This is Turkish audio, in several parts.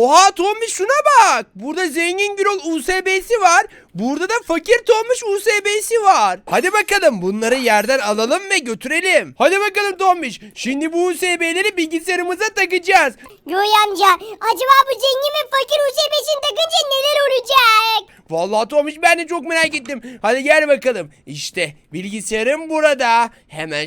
Oha Tombiş şuna bak. Burada zengin Gürol USB'si var. Burada da fakir Tombiş USB'si var. Hadi bakalım bunları yerden alalım ve götürelim. Hadi bakalım Tombiş. Şimdi bu USB'leri bilgisayarımıza takacağız. Göğe amca acaba bu zengin ve fakir USB'sini takınca neler olacak? Vallahi Tomiş ben de çok merak ettim. Hadi gel bakalım. İşte bilgisayarım burada. Hemen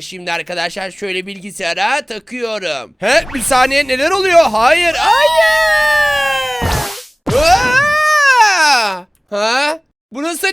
şimdi arkadaşlar şöyle bilgisayara takıyorum. He bir saniye neler oluyor? Hayır. Hayır.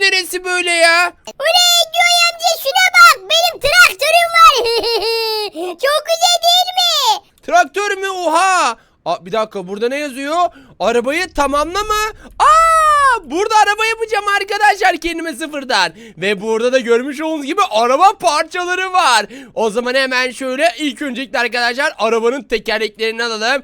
Neresi böyle ya? Uley Göğe amca şuna bak benim traktörüm var. Çok güzel değil mi? Traktör mü? Oha! Aa, bir dakika burada ne yazıyor? Arabayı tamamla mı? Aa! Burada araba yapacağım arkadaşlar kendime sıfırdan. Ve burada da görmüş olduğunuz gibi araba parçaları var. O zaman hemen şöyle ilk öncelikle arkadaşlar arabanın tekerleklerini alalım.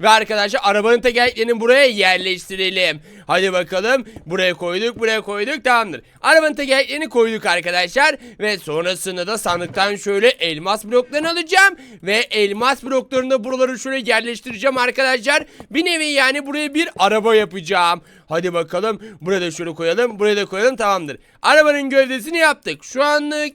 Ve arkadaşlar arabanın tekerleklerini buraya yerleştirelim. Hadi bakalım. Buraya koyduk, buraya koyduk. Tamamdır. Arabanın tekerleklerini koyduk arkadaşlar. Ve sonrasında da sandıktan şöyle elmas bloklarını alacağım. Ve elmas bloklarını da buraları şöyle yerleştireceğim arkadaşlar. Bir nevi yani buraya bir araba yapacağım. Hadi bakalım. Buraya da şöyle koyalım. Buraya da koyalım. Tamamdır. Arabanın gövdesini yaptık. Şu anlık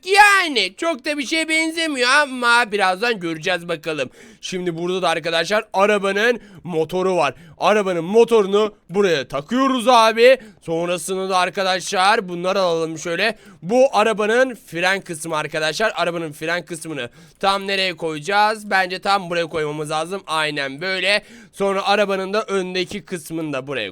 yani çok da bir şeye benzemiyor ama birazdan göreceğiz bakalım. Şimdi burada da arkadaşlar arabanın motoru var. Arabanın motorunu buraya takıyoruz abi. Sonrasında da arkadaşlar bunları alalım şöyle. Bu arabanın fren kısmı arkadaşlar. Arabanın fren kısmını tam nereye koyacağız? Bence tam buraya koymamız lazım. Aynen böyle. Sonra arabanın da öndeki kısmını da buraya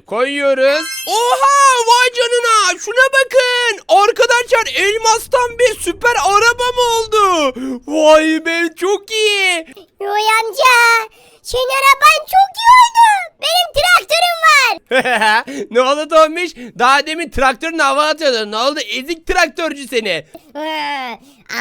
koyuyoruz. Oha vay canına şuna bakın. Arkadaşlar elmastan bir süper araba mı oldu? Vay be çok iyi. Göğe amca senin araban çok iyi oldu. Benim traktörüm var. ne oldu Tombiş? Daha demin traktörün hava atıyordun. Ne oldu? Ezik traktörcü seni. Hı,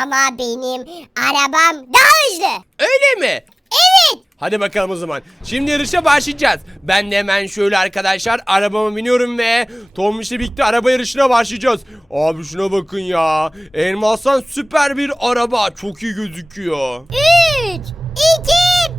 Ama benim arabam daha hızlı. Öyle mi? Evet. Hadi bakalım o zaman. Şimdi yarışa başlayacağız. Ben de hemen şöyle arkadaşlar arabama biniyorum ve Tombiş'le birlikte araba yarışına başlayacağız. Abi şuna bakın ya. Elmastan süper bir araba. Çok iyi gözüküyor. 3, 2,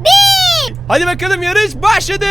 1. Hadi bakalım yarış başladı.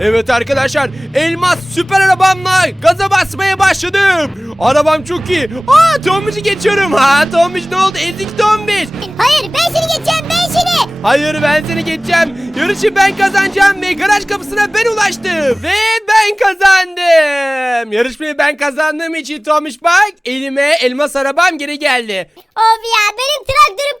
Evet arkadaşlar elmas süper arabamla gaza basmaya başladım. Arabam çok iyi. Aa Tombiş'i geçiyorum. Ha Tombiş ne oldu? Ezik Tombiş. Hayır ben seni geçeceğim ben seni. Hayır ben seni geçeceğim. Yarışı ben kazanacağım ve garaj kapısına ben ulaştım. Ve ben kazandım. Yarışmayı ben kazandığım için Tomiş bak elime elmas arabam geri geldi. Of ya benim traktörüm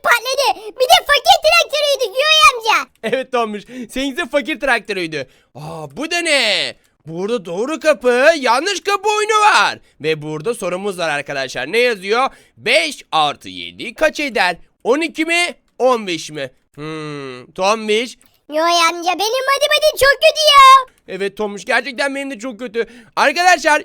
patladı. Bir de fakir traktörüydü Göğe amca. Evet Tomiş seninki fakir traktörüydü. Aa bu da ne? Burada doğru kapı, yanlış kapı oyunu var. Ve burada sorumuz var arkadaşlar. Ne yazıyor? 5 artı 7 kaç eder? 12 mi? 15 mi? Hmm, Tomiş Göğe amca benim matematik çok kötü ya. Evet Tomuş gerçekten benim de çok kötü. Arkadaşlar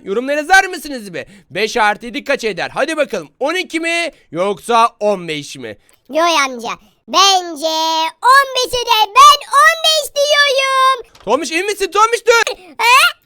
yorumlara yazar mısınız be? 5 artı 7 kaç eder? Hadi bakalım 12 mi yoksa 15 mi? Göğe amca bence 15 eder ben 15 diyorum. Tomuş emin misin Tomuş dur. Ha?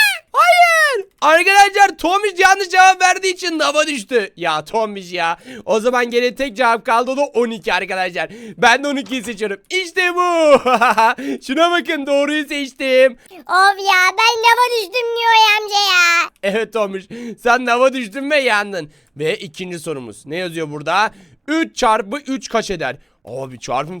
Hayır. Arkadaşlar Tomuş yanlış cevap verdiği için lava düştü. Ya Tomuş ya. O zaman geriye tek cevap kaldı o da 12 arkadaşlar. Ben de 12'yi seçiyorum. İşte bu. Şuna bakın doğruyu seçtim. Of ya ben lava düştüm Göğe amca ya. Evet Tomuş sen lava düştün ve yandın. Ve ikinci sorumuz ne yazıyor burada? 3 çarpı 3 kaç eder? Abi çarpım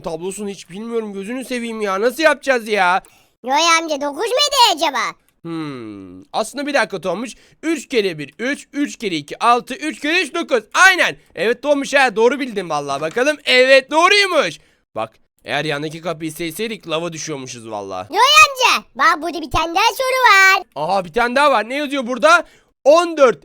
tablosunu hiç bilmiyorum gözünü seveyim ya nasıl yapacağız ya? Göğe amca 9 mu eder acaba? Hmm. Aslında bir dakika Tomuş. 3 kere 1 3, 3 kere 2 6, 3 kere 3 9. Aynen. Evet Tomuş ha doğru bildin vallahi bakalım. Evet doğruymuş. Bak eğer yandaki kapıyı seçseydik lava düşüyormuşuz vallahi. Göğe amca bak burada bir tane daha soru var. Aha bir tane daha var. Ne yazıyor burada? 14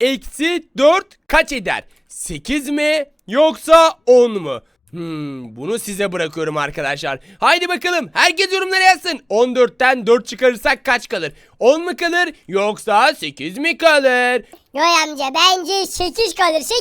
eksi 4 kaç eder? 8 mi yoksa 10 mu? Hmm, bunu size bırakıyorum arkadaşlar. Haydi bakalım herkes yorumlara yazsın. 14'ten 4 çıkarırsak kaç kalır? 10 mu kalır yoksa 8 mi kalır? Göğe amca bence 8 kalır 8.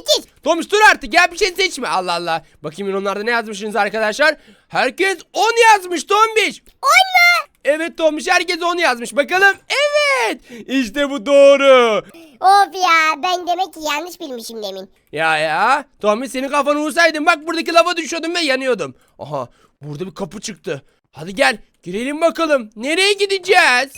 Tomuş dur artık ya bir şey seçme Allah Allah. Bakayım yorumlarda ne yazmışsınız arkadaşlar? Herkes 10 yazmış Tombiş. 10 mu? Evet Tomuş herkes 10 yazmış. Bakalım evet işte bu doğru. Of ya ben demek ki yanlış bilmişim demin. Ya ya. Tommy senin kafanı vursaydın bak buradaki lava düşüyordum ve yanıyordum. Aha burada bir kapı çıktı. Hadi gel Girelim bakalım. Nereye gideceğiz?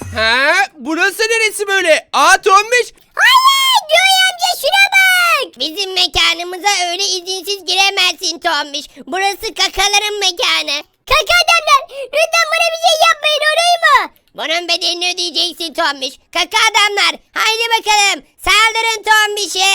Ha? Burası neresi böyle? Aa Tombiş. Hayır Göğe amca şuna bak. Bizim mekanımıza öyle izinsiz giremezsin Tombiş. Burası kakaların mekanı. Kaka adamlar lütfen bana bir şey yapmayın olur mu? Bunun bedelini ödeyeceksin Tombiş. Kaka adamlar haydi bakalım saldırın Tombiş'e.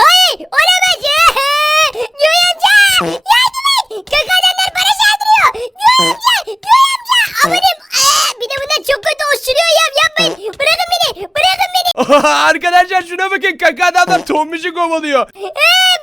Hayır olamaz. Göğe amca yardım et. Kaka adamlar bana saldırıyor. Göğe amca Göğe amca. Aa, bir de bunlar çok kötü osuruyor ya yapmayın. Bırakın beni bırakın beni. Arkadaşlar şuna bakın. Kaka adamlar Tombiş'i kovalıyor. Ee,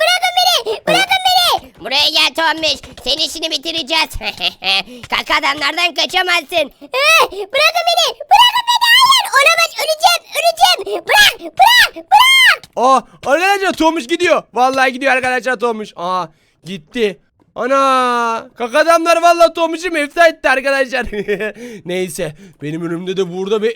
bırakın beni! Bırakın beni! Buraya gel Tombiş. Senin işini bitireceğiz. Kaka adamlardan kaçamazsın. Ee, bırakın beni! Bırakın beni! Hayır! Olamaz! Öleceğim! Öleceğim! Bırak! Bırak! Bırak! Aa arkadaşlar Tomuş gidiyor. Vallahi gidiyor arkadaşlar Tomuş. Aa gitti. Ana kaka adamlar vallahi Tomuş'u mefta etti arkadaşlar. Neyse benim önümde de burada bir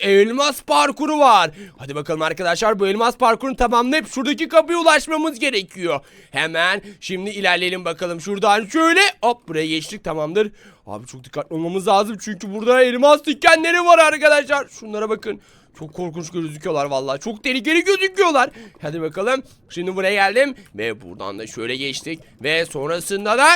elmas parkuru var. Hadi bakalım arkadaşlar bu elmas parkurunu tamamlayıp şuradaki kapıya ulaşmamız gerekiyor. Hemen şimdi ilerleyelim bakalım şuradan şöyle hop buraya geçtik tamamdır. Abi çok dikkatli olmamız lazım çünkü burada elmas dükkanları var arkadaşlar. Şunlara bakın. Çok korkunç gözüküyorlar vallahi. Çok tehlikeli gözüküyorlar. Hadi bakalım. Şimdi buraya geldim. Ve buradan da şöyle geçtik. Ve sonrasında da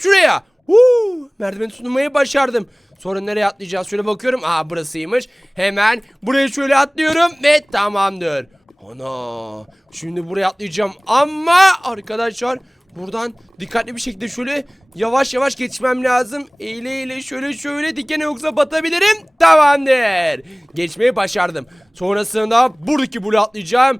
şuraya. Huu, merdiveni sunmayı başardım. Sonra nereye atlayacağız? Şöyle bakıyorum. Aa burasıymış. Hemen buraya şöyle atlıyorum. Ve tamamdır. Ana. Şimdi buraya atlayacağım. Ama arkadaşlar buradan dikkatli bir şekilde şöyle yavaş yavaş geçmem lazım. Eğile eğile şöyle şöyle dikene yoksa batabilirim. Tamamdır. Geçmeyi başardım. Sonrasında buradaki bulu atlayacağım.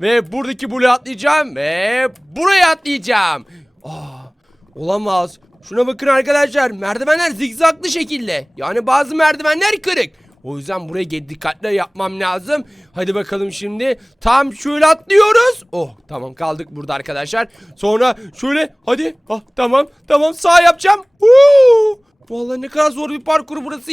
Ve buradaki bulu atlayacağım. Ve buraya atlayacağım. Aa, olamaz. Şuna bakın arkadaşlar. Merdivenler zigzaglı şekilde. Yani bazı merdivenler kırık. O yüzden buraya dikkatli yapmam lazım. Hadi bakalım şimdi. Tam şöyle atlıyoruz. Oh tamam kaldık burada arkadaşlar. Sonra şöyle hadi. Ah tamam tamam sağ yapacağım. Huu! Vallahi ne kadar zor bir parkur burası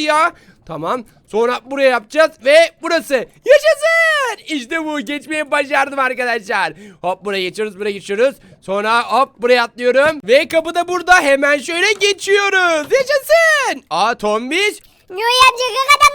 ya. Tamam. Sonra buraya yapacağız ve burası. Yaşasın. İşte bu. Geçmeyi başardım arkadaşlar. Hop buraya geçiyoruz. Buraya geçiyoruz. Sonra hop buraya atlıyorum. Ve kapı da burada. Hemen şöyle geçiyoruz. Yaşasın. Aa Tombiş. Göğe amca kaka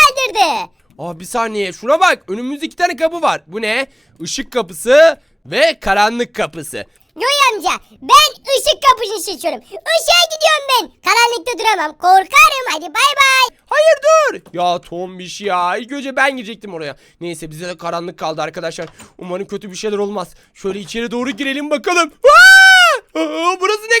saldırdı. Aa bir saniye şuna bak önümüzde iki tane kapı var. Bu ne? Işık kapısı ve karanlık kapısı. Göğe amca ben ışık kapısını seçiyorum. Işığa gidiyorum ben. Karanlıkta duramam. Korkarım. Hadi bay bay. Hayır dur. Ya Tombiş ya. İlk önce ben girecektim oraya. Neyse bize de karanlık kaldı arkadaşlar. Umarım kötü bir şeyler olmaz. Şöyle içeri doğru girelim bakalım. Aa! Aa, burası ne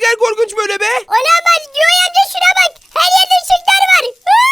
kadar korkunç böyle be. Olamaz Göğe amca şuna bak. Her yerde ışıklar var. Aa,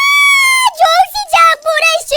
burası.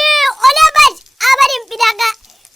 Olamaz. Amanın bir dakika.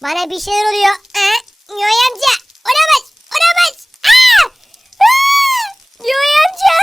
Bana bir şeyler oluyor. Aa, Göğe amca. Olamaz. Olamaz. Aa! Aa! Göğe amca.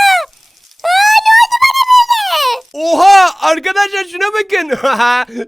Aa, ne oldu bana böyle? Oha arkadaşlar şuna bakın.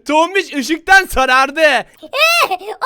Tombiş ışıktan sarardı. Ee,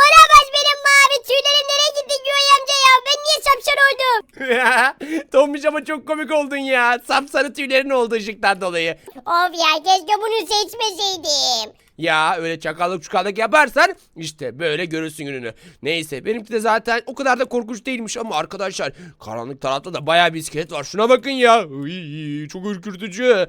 Olamaz benim mavi tüylerim nereye gitti Göğe amca ya? Ben niye sapşar oldum? Tombiş ama çok komik oldun ya. Sapsarı tüylerin oldu ışıktan dolayı. Of ya keşke bunu seçmeseydim. Ya öyle çakallık çukallık yaparsan işte böyle görürsün gününü. Neyse benimki de zaten o kadar da korkunç değilmiş ama arkadaşlar karanlık tarafta da bayağı bir iskelet var. Şuna bakın ya. Iy, çok ürkürtücü.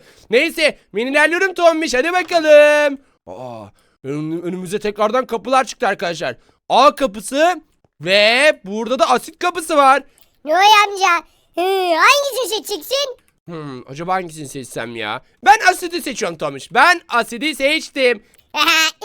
Neyse ben ilerliyorum Tombiş hadi bakalım. Aa, önüm- önümüze tekrardan kapılar çıktı arkadaşlar. A kapısı ve burada da asit kapısı var. Göğe amca. Hı, hangisini seçeceksin? Hmm, acaba hangisini seçsem ya? Ben asidi seçiyorum Tomiş. Ben asidi seçtim.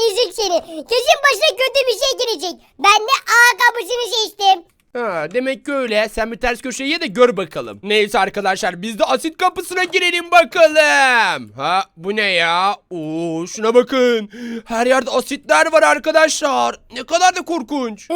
Ezik seni. Kesin başına kötü bir şey gelecek. Ben de A kapısını seçtim. Ha, demek ki öyle. Sen bir ters köşeye ye de gör bakalım. Neyse arkadaşlar biz de asit kapısına girelim bakalım. Ha bu ne ya? Oo şuna bakın. Her yerde asitler var arkadaşlar. Ne kadar da korkunç. Hı,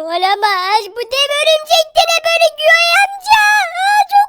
Olamaz. Bu dev örümcek de böyle Göğe amca? Aa, çok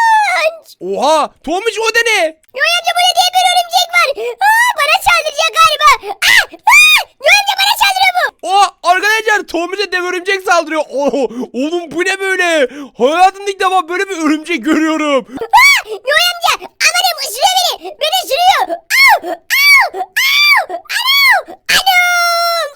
korkunç. Oha Tomiş o da ne? Göğe amca burada dev bir örümcek var. Aa, bana saldıracak galiba. Aa, aa, amca bana saldırıyor bu. Oha arkadaşlar Tomiş'e dev örümcek saldırıyor. Oo, oğlum bu ne böyle? Hayatımda ilk defa böyle bir örümcek görüyorum. Aa, Göğe amca amanım ısırıyor beni. Beni ısırıyor. Au, au, au, anam, anam.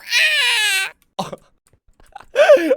Aa.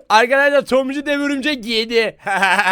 Arkadaşlar Tombiş'i dev örümcek yedi.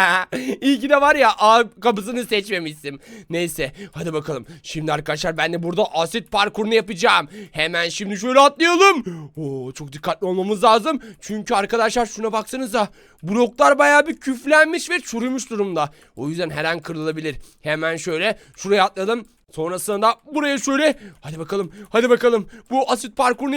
İyi ki de var ya A kapısını seçmemişsin. Neyse hadi bakalım. Şimdi arkadaşlar ben de burada asit parkurunu yapacağım. Hemen şimdi şöyle atlayalım. Oo, çok dikkatli olmamız lazım. Çünkü arkadaşlar şuna baksanıza. Bloklar bayağı bir küflenmiş ve çürümüş durumda. O yüzden her an kırılabilir. Hemen şöyle şuraya atladım. Sonrasında buraya şöyle hadi bakalım hadi bakalım. Bu asit parkurunu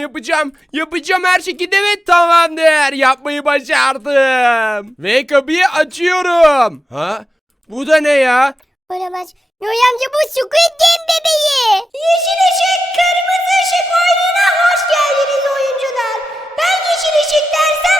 yapacağım. Yapacağım her şekilde ve tamamdır. Yapmayı başardım. Ve kapıyı açıyorum. Ha? Bu da ne ya? Olamaz. Noy amca bu Squid Game bebeği. Yeşil ışık, kırmızı ışık oyununa hoş geldiniz oyuncular. Ben yeşil ışık dersem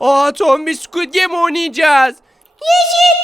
aa Tombiş Squid Game oynayacağız. Yeşil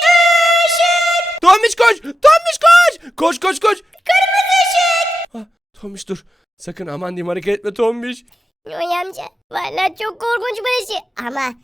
ışık, Tombiş koş. Tombiş koş. Koş koş koş. Kırmızı ışık. ah, Tombiş dur. Sakın aman diyeyim hareket etme Tombiş. Noy amca valla çok korkunç burası. Ama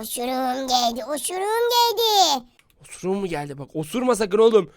uçurum geldi, uçurum geldi. osuruğun mu geldi? Bak osurma sakın oğlum.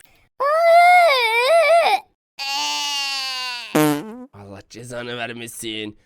Allah cezanı vermesin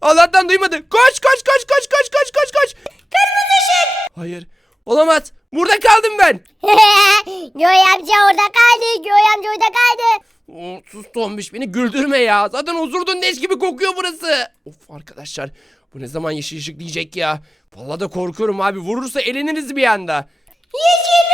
Allah'tan duymadı. Koş koş koş koş koş koş koş koş. kırmızı ışık. Hayır. Olamaz. Burada kaldım ben. Göğe amca orada kaldı. Göğe amca orada kaldı. Oo, sus Tombiş beni güldürme ya. Zaten huzurdun leş gibi kokuyor burası. Of arkadaşlar. Bu ne zaman yeşil ışık diyecek ya. Vallahi da korkuyorum abi. Vurursa eleniriz bir anda. Yeşil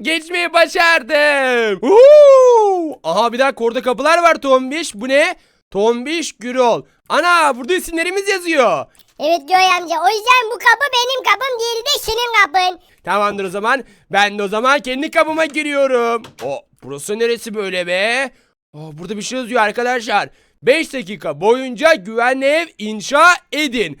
Geçmeyi başardım. Uhu! Aha bir dakika orada kapılar var Tombiş. Bu ne? Tombiş Gürol. Ana burada isimlerimiz yazıyor. Evet Göğe amca o yüzden bu kapı benim kapım diğeri de senin kapın. Tamamdır o zaman. Ben de o zaman kendi kapıma giriyorum. O burası neresi böyle be? Aa, burada bir şey yazıyor arkadaşlar. 5 dakika boyunca güvenli ev inşa edin.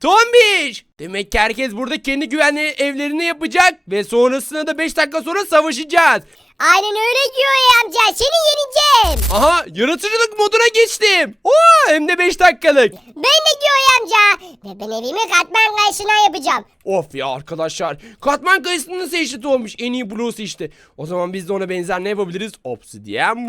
Tombiş! Demek ki herkes burada kendi güvenli evlerini yapacak ve sonrasında da 5 dakika sonra savaşacağız. Aynen öyle Göğe amca seni yeneceğim. Aha yaratıcılık moduna geçtim. Oo, hem de 5 dakikalık. Ben de Göğe amca. Ve ben evimi katman karşına yapacağım. Of ya arkadaşlar. Katman kayısının nasıl eşit olmuş? En iyi Blue seçti. O zaman biz de ona benzer ne yapabiliriz? Obsidian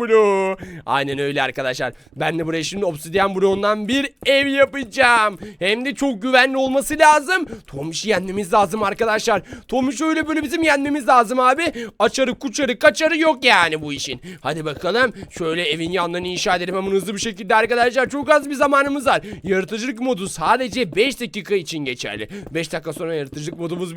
Blue. Aynen öyle arkadaşlar. Ben de buraya şimdi Obsidian Blue'undan bir ev yapacağım. Hem de çok güvenli olması lazım. Tomiş'i yenmemiz lazım arkadaşlar. Tomiş öyle böyle bizim yenmemiz lazım abi. Açarı kuçarı kaçarı yok yani bu işin. Hadi bakalım. Şöyle evin yanlarını inşa edelim hemen hızlı bir şekilde arkadaşlar. Çok az bir zamanımız var. Yaratıcılık modu sadece 5 dakika için geçerli. 5 dakika sonra yaratıcılık modumuz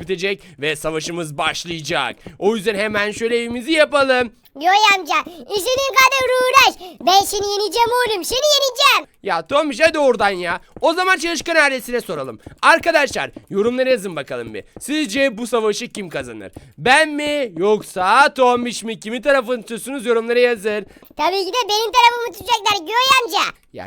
bitecek ve savaşımız başlayacak. O yüzden hemen şöyle evimizi yapalım. Göğe amca istediğin kadar uğraş. Ben seni yeneceğim oğlum seni yeneceğim. Ya Tomiş hadi oradan ya. O zaman çalışkan ailesine soralım. Arkadaşlar yorumlara yazın bakalım bir. Sizce bu savaşı kim kazanır? Ben mi yoksa Tomiş mi? Kimin tarafını tutuyorsunuz yorumlara yazın. Tabii ki de benim tarafımı tutacaklar Göğe amca. Ya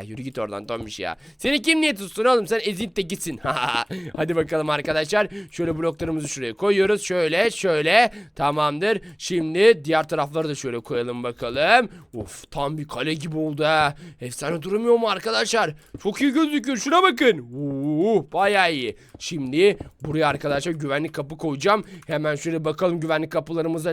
yürü git oradan Tomiş ya. Seni kim niye tutsun oğlum sen ezit de gitsin. Hadi bakalım arkadaşlar. Şöyle bloklarımızı şuraya koyuyoruz. Şöyle şöyle. Tamamdır. Şimdi diğer tarafları da şöyle koyalım bakalım. Of tam bir kale gibi oldu ha. Efsane durmuyor mu arkadaşlar? Çok iyi gözüküyor. Şuna bakın. Oo, bayağı iyi. Şimdi buraya arkadaşlar güvenlik kapı koyacağım. Hemen şöyle bakalım güvenlik kapılarımızda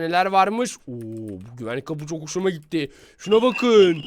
neler varmış. Oo, bu güvenlik kapı çok hoşuma gitti. Şuna bakın.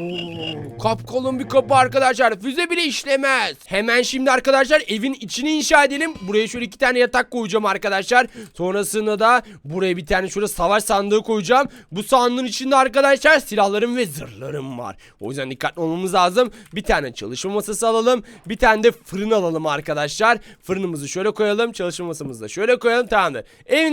Oo, kapkalın bir kapı arkadaşlar. Füze bile işlemez. Hemen şimdi arkadaşlar evin içini inşa edelim. Buraya şöyle iki tane yatak koyacağım arkadaşlar. Sonrasında da buraya bir tane şöyle savaş sandığı koyacağım. Bu sandığın içinde arkadaşlar silahlarım ve zırhlarım var. O yüzden dikkatli olmamız lazım. Bir tane çalışma masası alalım. Bir tane de fırın alalım arkadaşlar. Fırınımızı şöyle koyalım. Çalışma masamızı da şöyle koyalım. Tamamdır. Evin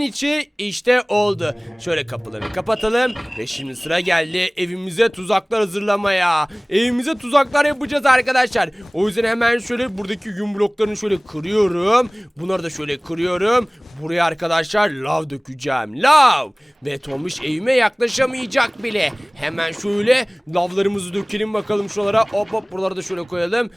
içi işte oldu. Şöyle kapıları kapatalım. Ve şimdi sıra geldi evimize tuzaklar hazırlamaya. Evimize tuzaklar yapacağız arkadaşlar. O yüzden hemen şöyle buradaki yum bloklarını şöyle kırıyorum. Bunları da şöyle kırıyorum. Buraya arkadaşlar lav dökeceğim. Lav. Ve Tomuş evime yaklaşamayacak bile. Hemen şöyle lavlarımızı dökelim bakalım şuralara. Hop hop buraları da şöyle koyalım.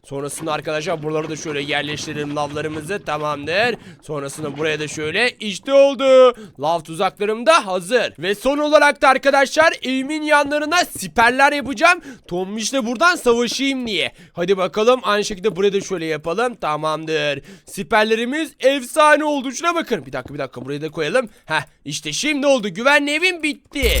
Sonrasında arkadaşlar buraları da şöyle yerleştirelim lavlarımızı tamamdır. Sonrasında buraya da şöyle işte oldu. Lav tuzaklarım da hazır. Ve son olarak da arkadaşlar evimin yanlarına siperler yapacağım. Tombiş'le buradan savaşayım diye. Hadi bakalım aynı şekilde buraya da şöyle yapalım. Tamamdır. Siperlerimiz efsane oldu. Şuna bakın. Bir dakika bir dakika burayı da koyalım. Heh işte şimdi oldu. Güvenli evim bitti.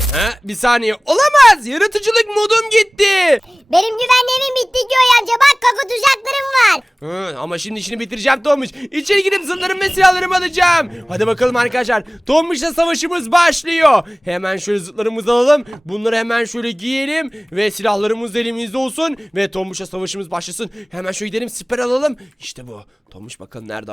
Ha, bir saniye. Olamaz. Yaratıcılık modum gitti. Benim güvenliğim bitti Joy amca bak kaka tuzaklarım var. Hı, ama şimdi işini bitireceğim Tomuş. İçeri girip zırhlarımı ve silahlarımı alacağım. Hadi bakalım arkadaşlar. Tomuş'la savaşımız başlıyor. Hemen şöyle zırhlarımızı alalım. Bunları hemen şöyle giyelim. Ve silahlarımız elimizde olsun. Ve Tomuş'la savaşımız başlasın. Hemen şöyle gidelim siper alalım. İşte bu. Tomuş bakalım nerede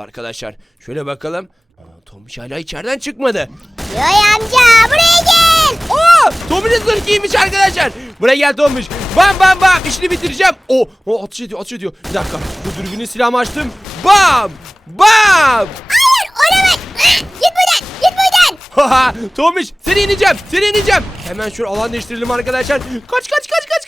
arkadaşlar. Şöyle bakalım. Aa, Tomuş hala içeriden çıkmadı. Joy amca buraya gel. Aa! Tommy'nin zırh giymiş arkadaşlar. Buraya gel Tommy. Bam bam bam. İşini bitireceğim. O, o atış ediyor, atış ediyor. Bir dakika. Bu dürbünün silahımı açtım. Bam! Bam! Hayır olamaz. Ah, Git buradan git buradan. Haha! Tommy seni ineceğim. Seni ineceğim. Hemen şöyle alan değiştirelim arkadaşlar. Kaç kaç kaç kaç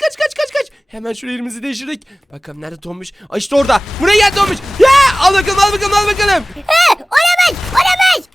kaç kaç kaç kaç. Hemen şöyle elimizi değiştirdik. Bakalım nerede Tommy? Aa işte orada. Buraya gel Tommy. Ya! Al bakalım al bakalım al bakalım. Ha, olamaz.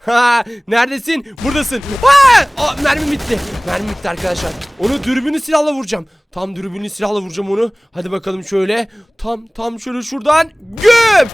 Ha, neredesin? Buradasın. Ha! Aa, mermi bitti. Mermi bitti arkadaşlar. Onu dürbünü silahla vuracağım. Tam dürbünü silahla vuracağım onu. Hadi bakalım şöyle. Tam tam şöyle şuradan. Güm!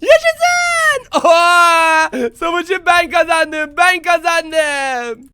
Yaşasın! Oha! Savaşı ben kazandım. Ben kazandım.